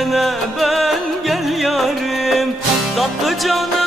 gene ben gel yarim. Tatlı canım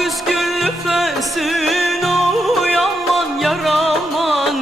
Sırma püsküllü fesin o yaman yaraman.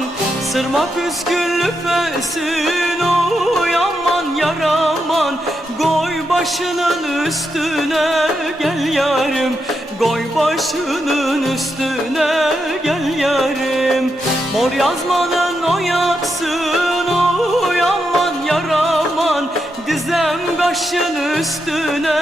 Sırma püsküllü fesin o yaman yaraman. Goy başının üstüne gel yarim. Goy başının üstüne gel yarim. Mor yazmanın o yaksın o yaman yaraman. Dizem kaşın üstüne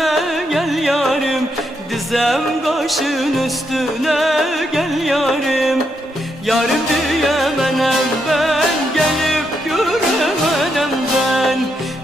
gel yarim Dizem kaşın üstüne gel yarim Yarim diyemenem ben Gelip göremenem ben.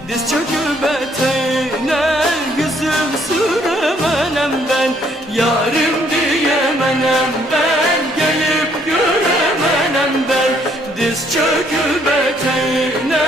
Diz çöküp eteğine Yüzüm süremenem ben. Yarim diyemenem ben Gelip göremenem ben. Diz çöküp eteğine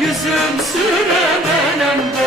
Yüzüm süremenem ben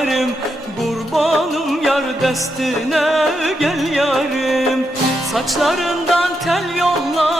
yarim Kurbanım yar destine gel yarim Saçlarından tel yolla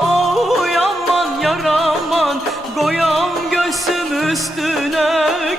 o yaman yaraman Goyam göğsüm üstüne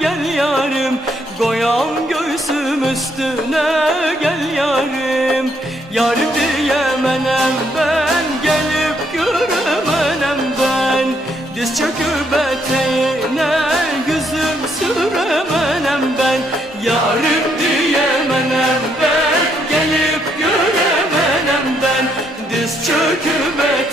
gel yarim Goyam göğsüm üstüne gel yarim Yarim diyemenem ben Gelip göremenem ben. Diz çöküp